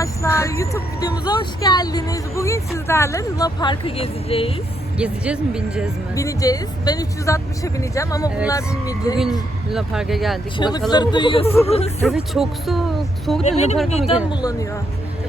arkadaşlar. YouTube videomuza hoş geldiniz. Bugün sizlerle Luna Park'ı gezeceğiz. Gezeceğiz mi bineceğiz mi? Bineceğiz. Ben 360'a bineceğim ama bunlar binmeyecek. Bugün Luna Park'a geldik. Çığlıkları duyuyorsunuz. Evet çok soğuk. Soğuk Luna Park'a mı gelin? bulanıyor.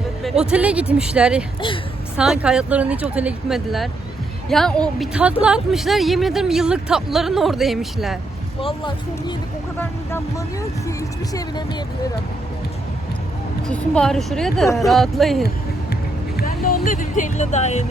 Evet benim. Otele gitmişler. Sanki hayatlarında hiç otele gitmediler. Ya o bir tatlı atmışlar. Yemin ederim yıllık tatlıların orada yemişler. Vallahi çok yedik. O kadar midem bulanıyor ki hiçbir şey bilemeyebilirim. Susun bari şuraya da rahatlayın. Ben de onu dedim kendine daha yeni.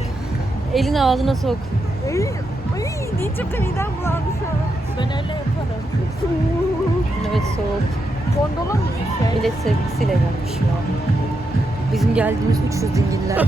Elini ağzına sok. Ay, ay diyeceğim de midem bulandı şu an. Ben öyle yaparım. Evet soğuk. Gondola mı gitsek? Millet sevgilisiyle gelmiş ya. Bizim geldiğimiz 300 dingiller.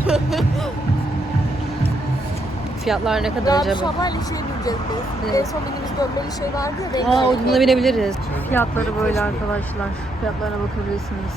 Fiyatlar ne kadar Daha acaba? şabayla şey bineceğiz biz. Evet. En son bindiğimiz dönmeli şey vardı ya. renk Aa buna binebiliriz. Fiyatları böyle arkadaşlar. Fiyatlarına bakabilirsiniz.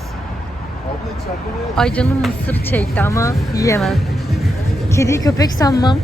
Ay canım mısır çekti ama yiyemem. Kediyi köpek sanmam.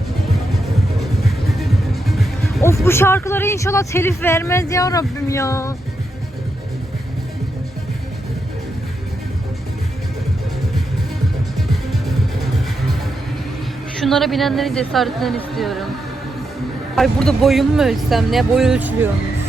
Of bu şarkılara inşallah telif vermez ya Rabbim ya. Şunlara binenleri cesaretten istiyorum. Ay burada boyumu mu ölçsem ne? Boy ölçülüyormuş.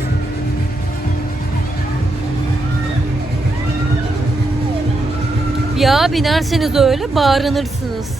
Ya binerseniz öyle bağırınırsınız.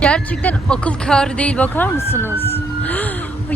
Gerçekten akıl kârı değil bakar mısınız?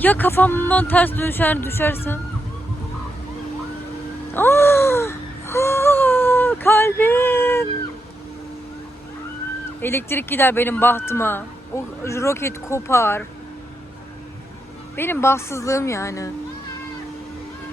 Ya kafamdan ters düşer düşersen? Aa, aa, kalbim. Elektrik gider benim bahtıma. O roket kopar. Benim bahtsızlığım yani.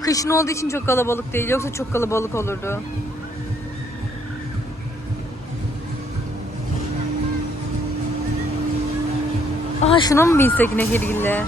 Kışın olduğu için çok kalabalık değil. Yoksa çok kalabalık olurdu. Aa şuna mı binsek nehirgille?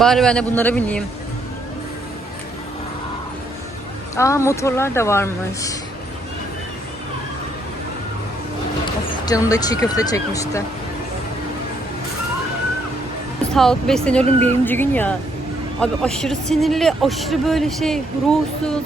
Bari ben de bunlara bineyim. Aa motorlar da varmış. Of canım da çiğ köfte çekmişti. Sağlıklı besleniyorum birinci gün ya. Abi aşırı sinirli, aşırı böyle şey ruhsuz.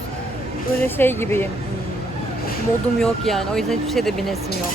Böyle şey gibiyim. Hmm, Modum yok yani. O yüzden hiçbir şey de binesim yok.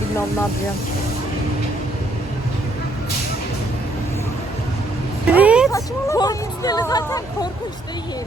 Bilmem ne yapacağım. Evet. Korkunçları zaten korkunç değil.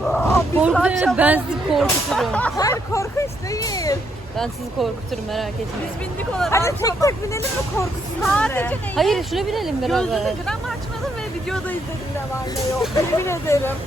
Korkutuyorum. Ben sizi korkuturum. Hayır korkunç değil. Ben sizi korkuturum merak etmeyin. Bindik olarak. Hadi tek tek binelim mi korkusuz? Sadece ne? Hayır şuna binelim beraber. Gözünü gram açmadım ve videoda izledim ne var ne yok. Yemin ederim.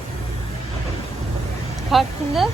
Kart kimde?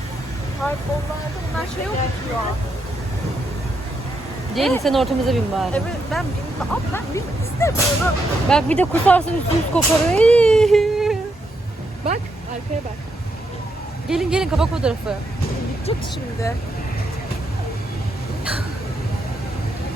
Hayır onlarda bunlar şey okutuyor. Ceylin sen ortamıza bin bari. Evet ben bin, Aa, ben binmek istemiyorum. Bak bir de kusarsın üstünüz kokar. Bak arkaya bak. Gelin gelin kapak fotoğrafı. Tut şimdi.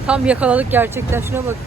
Tam yakaladık gerçekten şuna bakın.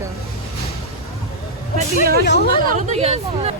Hadi ya şunlar arada gelsinler.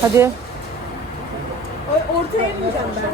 Hadi. Ay, ortaya ineceğim ben.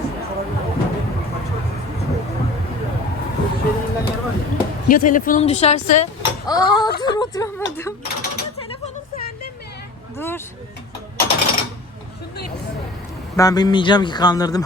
Ya telefonum düşerse? Aa dur oturamadım. Telefonun sende mi? Dur. Ben bilmeyeceğim ki kandırdım.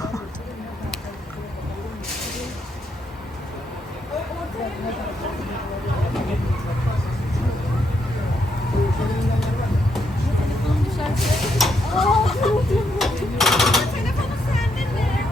Telefonun sende mi?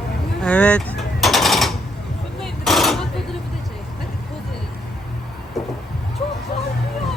Evet. Çok korkuyor.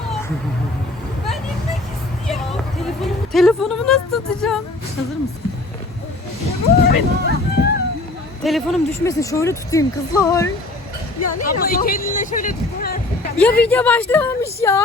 ben inmek istiyorum. Telefonumu nasıl tutacağım? Hazır mısın? Telefonum düşmesin şöyle tutayım kızlar. Yani Ama iki elinle şöyle tut. Ya video başlamamış ya.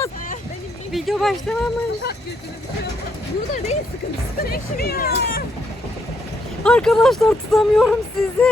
Video başlamamış. Burada değil sıkıntı sıkıntı. Çekmiyor. Arkadaşlar tutamıyorum sizi.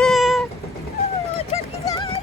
Çok güzel.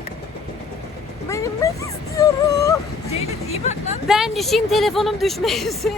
Ben inmek istiyorum. Ceylin iyi bak lan. Ben düşeyim telefonum düşmesin.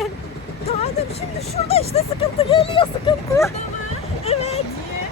Tamam şimdi şurada işte sıkıntı geliyor sıkıntı. Evet. Niye?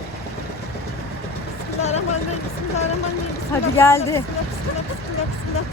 Bismillahirrahmanirrahim. Bismillahirrahmanirrahim. Hadi geldi. Bismillah, bismillah, bismillah,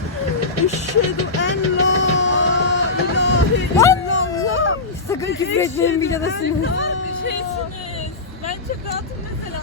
bismillah. Eşhedü en la ilahe illallah. Sakın küfür etmeyin videodasınız. Şeysiniz. Ben çok rahatım mesela.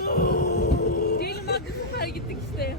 Diyelim bak bu sefer gittik işte.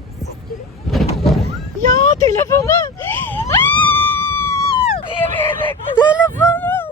Ya telefonum. Telefonum.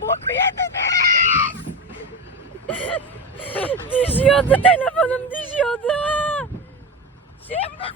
Boku yediniz. düşüyordu telefonum düşüyordu. Şimdi.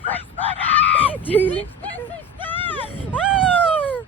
Ceylin. Aa!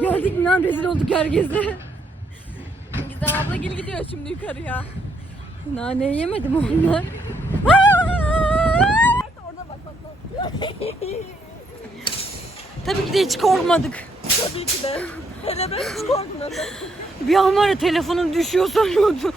Geldik mi lan rezil olduk herkese. Gizem abla gel gidiyor şimdi yukarıya. Nane yemedim onlar. Orada bak bak bak. Tabii ki de hiç korkmadık. Tabii ki de. Hele ben hiç korkmadım. Bir an var ya telefonum düşüyor sanıyordum.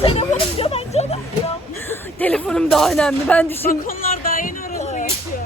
Telefonum yalan canım ya. Telefonum daha önemli. Ben düşün. Konular daha yeni oralara geçiyor.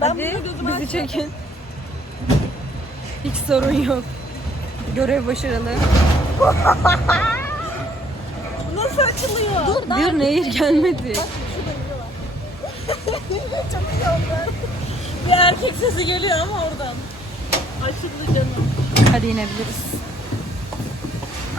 Ben Hadi bunu gözüme bizi çekin. Hiç sorun yok. Görev başarılı. Açılıyor? Dur. Bir nehir gelmedi. Bir erkek sesi geliyor ama oradan. Aşırı canım. Hadi inebiliriz.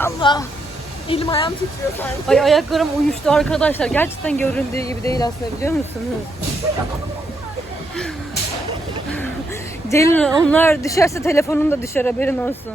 Allah. Elim ayağım titriyor sanki. Ay ayaklarım uyuştu arkadaşlar. Gerçekten göründüğü gibi değil aslında biliyor musunuz? Celin onlar düşerse telefonun da düşer haberin olsun.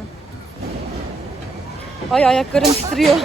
Ay ayaklarım titriyor.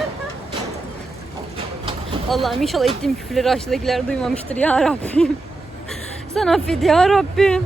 Allah'ım inşallah ettiğim küfürleri aşağıdakiler duymamıştır ya Rabbim. Sen affet ya Rabbim.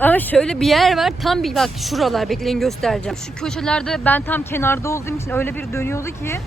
Ama şöyle bir yer var tam bir bak şuralar bekleyin göstereceğim. Şu köşelerde ben tam kenarda olduğum için öyle bir dönüyordu ki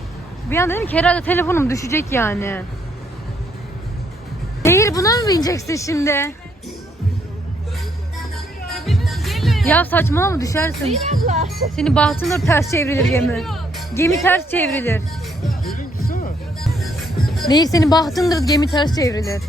bir an dedim ki herhalde telefonum düşecek yani. Değil buna mı bineceksin şimdi? Ya saçmalama düşersin. Seni bahtındır ters çevrilir gemi. Gemi ters çevrilir. Değil senin bahtındır gemi ters çevrilir.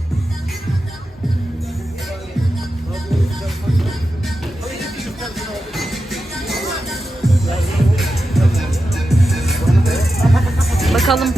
Bakalım.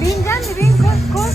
Bineceksin mi? Bin koş koş.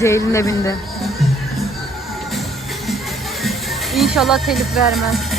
Ceylin de bindi. İnşallah telif vermez.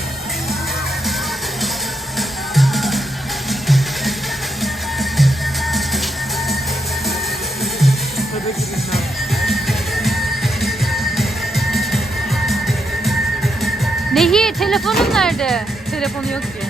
Nehi telefonun nerede? Telefonu yok ki.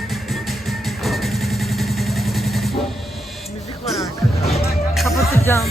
Müzik var arkada. Kapatacağım.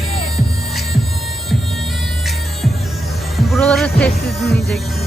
Buraları sessiz dinleyeceksiniz.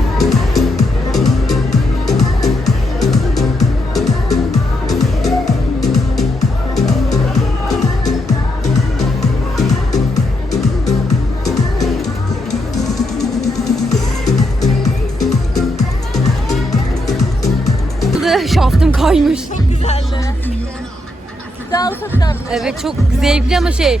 Evet çok zevkli ama şey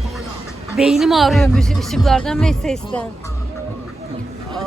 beynim ağrıyor müzik ışıklardan ve sesten.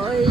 Ay.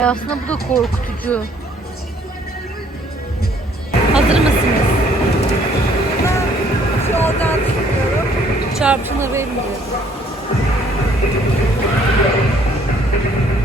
Ya aslında bu da korkutucu. Hazır mısınız? Şu olacağını düşünüyorum. Çarpışmaları verin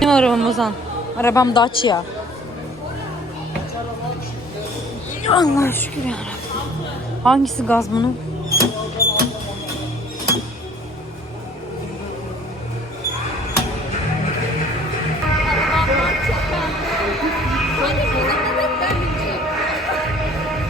Benim arabam Ozan. Arabam Dacia. Allah şükür ya Hangisi gaz bunun?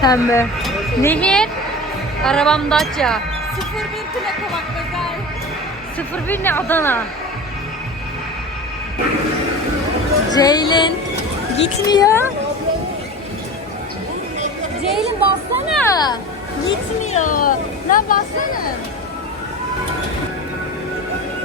Pembe. Nehir. Arabam Dacia. 01 plaka bak özel. 01 ne Adana? Ceylin gitmiyor. Ceylin bassana. Gitmiyor. Lan bassana.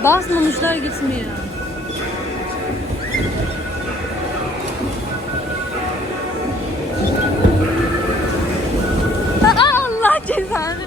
Basmamışlar gitmiyor. Allah cezanı.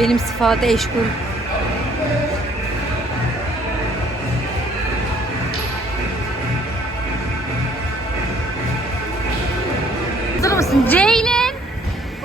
Benim sıfatı eşkul. Hazır mısın? Ceylin!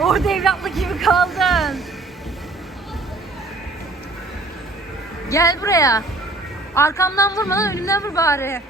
Orada evlatlık gibi kaldın. Gel buraya. Arkamdan vurma lan önümden vur bari.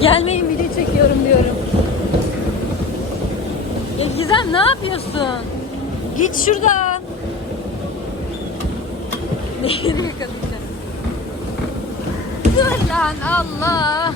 Gelmeyin video çekiyorum diyorum. Ya Gizem ne yapıyorsun? Git şuradan. Nehri yakalayacağım. Dur lan Allah.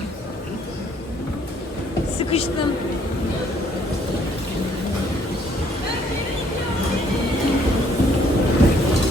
Sıkıştım.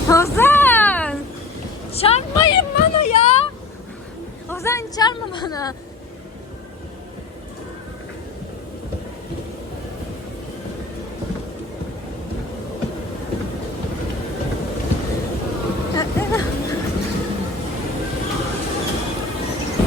Ozan! Çarpmayın bana ya! Ozan çarpma bana.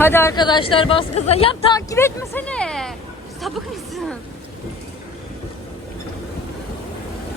Hadi arkadaşlar bas gaza. Yap takip etmesene. Sapık mısın?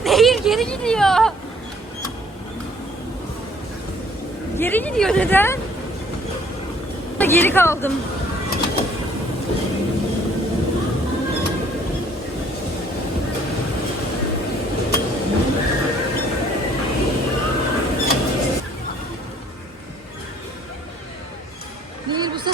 Nehir geri gidiyor. Geri gidiyor neden? Geri kaldım.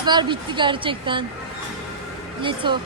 Sefer bitti gerçekten. Neto.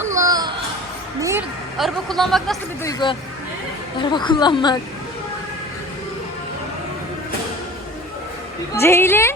Allah. Nehir araba kullanmak nasıl bir duygu? Araba kullanmak. Ceylin.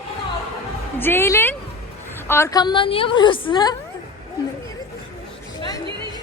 Ceylin. Arkamdan niye vuruyorsun ha?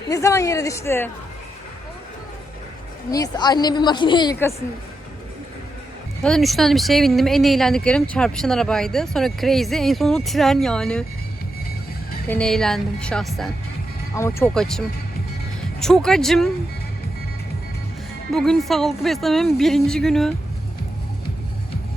Ne zaman yere düştü? Neyse annem bir makineye yıkasın. Zaten üç tane bir şeye bindim. En eğlendiklerim çarpışan arabaydı. Sonra crazy. En sonu tren yani. Ben eğlendim şahsen. Ama çok açım. Çok acım. Bugün sağlıklı beslenmemin birinci günü.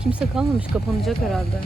Kimse kalmamış. Kapanacak herhalde.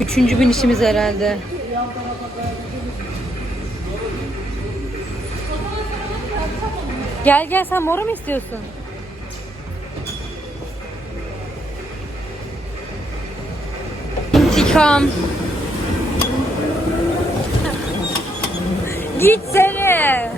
Üçüncü gün işimiz herhalde. Gel gel sen mora mı istiyorsun? İntikam. Gitsene.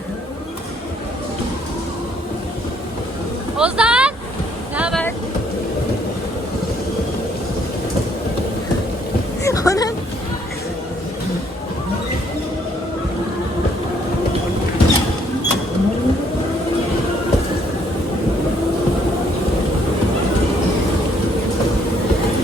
Ozan. Ne haber? Anam.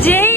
Ceylin.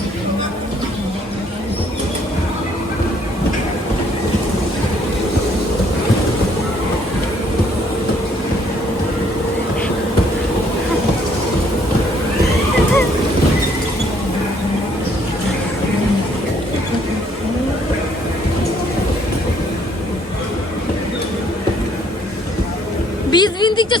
Biz bindikçe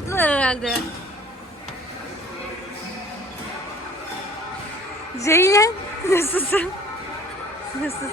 kısalttılar herhalde. Ceylin nasılsın? Nasılsın?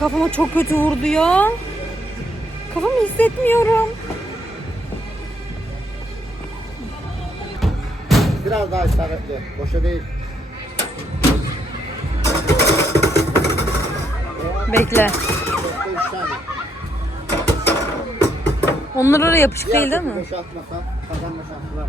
Kafama çok kötü vurdu ya. Kafamı hissetmiyorum. Biraz daha isabetli. Boşa değil. Bekle. Onlar oraya yapışık değil değil mi? Boşaltmasan kazanma şansı var.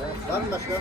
Evet, var mı başka?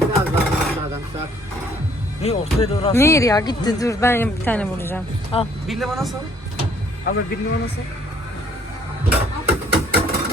Biraz daha aşağıdan sar. Ne ortaya doğru at. Nehir ya gitti dur ben bir tane vuracağım. Al. Birini bana sal. Abi birini bana sal.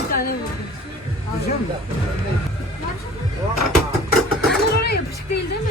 Bir tane vurdum. Biliyor musun? Onlar oraya yapışık değil değil mi?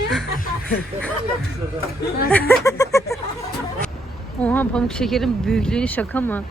Oha pamuk şekerin büyüklüğü şaka mı?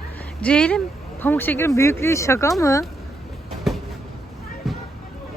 Ceylin pamuk şekerin büyüklüğü şaka mı?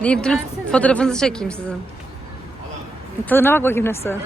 Neyip durun fotoğrafınızı çekeyim sizin. Tadına bak bakayım nasıl. Normal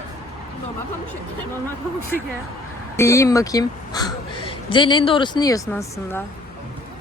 pamuk şeker. Normal pamuk şeker. Yiyeyim bakayım. Ceylin en doğrusunu yiyorsun aslında.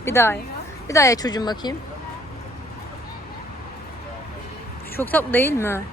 Bir daha ye. Bir daha ye çocuğum bakayım. Çok tatlı değil mi?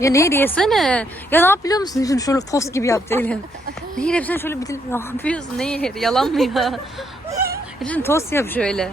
Ya Nehir yesene. Ya ne yapıyor musun? Şimdi şöyle tost gibi yap Ceylin. Nehir hep sen şöyle bir ne yapıyorsun Nehir? Yalan mı ya? Şimdi tost yap şöyle.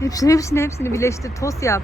hepsini hepsini hepsini birleştir tost yap.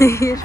Nehir.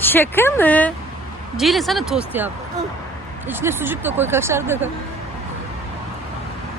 Şaka mı? Ceylin sana tost yap. İçine sucuk da koy, kaşar da koy.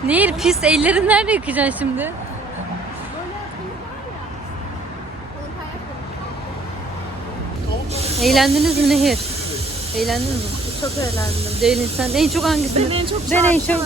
Nehir pis ellerini nerede yıkayacaksın şimdi? Eğlendiniz mi Nehir? Eğlendiniz mi? Çok eğlendim. Ceylin sen en çok hangisini? Ben en çok ben en çok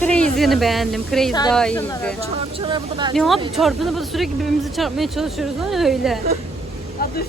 Crazy'ni beğendim. Crazy daha iyiydi. Çarp çarabı da ben Ne abi çarpını burada sürekli birbirimizi çarpmaya çalışıyoruz lan öyle.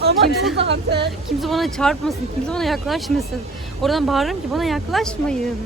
Ama kimse zaten. Kimse bana çarpmasın, kimse bana yaklaşmasın. Oradan bağırıyorum ki bana yaklaşmayın.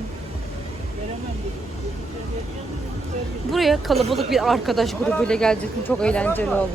Buraya kalabalık bir arkadaş grubuyla geleceksin. Çok eğlenceli olur.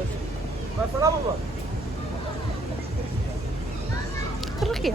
Kırık ya.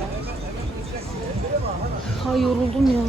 Ay yoruldum ya.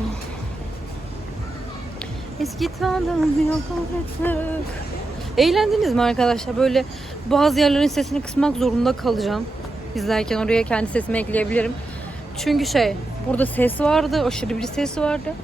Eski tanıdığım yok artık. Eğlendiniz mi arkadaşlar? Böyle bazı yerlerin sesini kısmak zorunda kalacağım. İzlerken oraya kendi sesimi ekleyebilirim. Çünkü şey, burada ses vardı, aşırı bir ses vardı.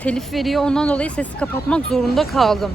Telif veriyor, ondan dolayı sesi kapatmak zorunda kaldım.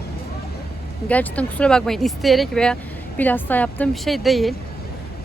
Gerçekten kusura bakmayın, isteyerek veya bilhassa yaptığım bir şey değil.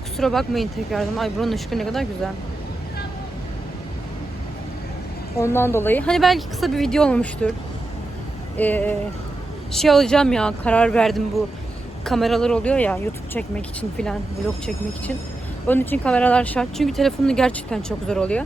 Kusura bakmayın tekrardan. Ay buranın ışığı ne kadar güzel. Ondan dolayı. Hani belki kısa bir video olmuştur. Ee, şey alacağım ya karar verdim bu kameralar oluyor ya YouTube çekmek için filan vlog çekmek için. Onun için kameralar şart. Çünkü telefonun gerçekten çok zor oluyor.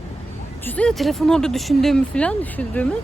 Düşünsene telefonu orada düşündüğümü filan düşündüğümü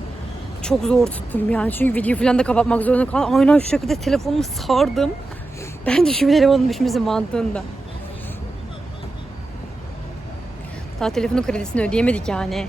çok zor tuttum yani. Çünkü video filan da kapatmak zorunda kaldım. Aynen şu şekilde telefonumu sardım. Bence şu telefonun düşmesi mantığında. Daha telefonun kredisini ödeyemedik yani.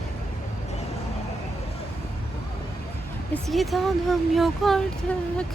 Eski tanrım yok artık.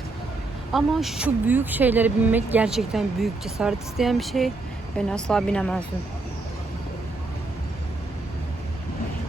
Ama şu büyük şeylere binmek gerçekten büyük cesaret isteyen bir şey. Ben asla binemezdim.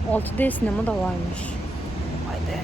6D sinema da varmış. Vay be.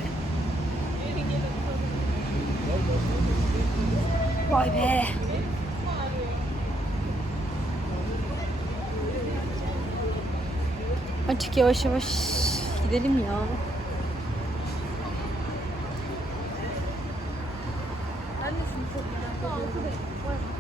Vay be. Açık yavaş yavaş gidelim ya.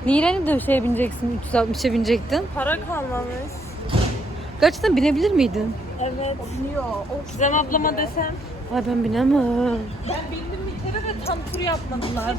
Niren'e de şeye bineceksin, 360'a binecektin. Para kalmamış. Gerçekten binebilir miydin? Evet. Biniyor. Gizem ablama desem. Ay ben binemem. Ben bindim bir kere de tam tur yapmadılar.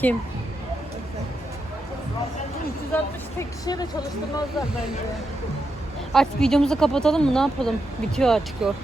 Kim? 360 tek kişiye de çalıştırmazlar bence. Artık videomuzu kapatalım mı? Ne yapalım? Bitiyor artık o.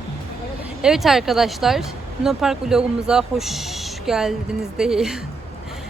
Evet arkadaşlar. No Park vlogumuza hoş geldiniz değil.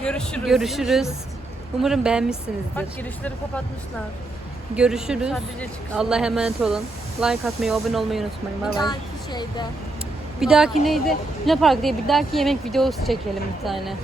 Görüşürüz. Görüşürüz. Umarım beğenmişsinizdir. Bak girişleri kapatmışlar. Görüşürüz. Sadece çıkış. Allah'a emanet olun. Like atmayı, abone olmayı unutmayın. Bay bay. şeyde. Bir dahaki neydi? Ne park diye bir dahaki yemek videosu çekelim bir tane.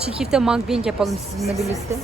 Çiğ köfte mukbang yapalım sizinle birlikte.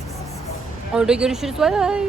Orada görüşürüz. Bay bay.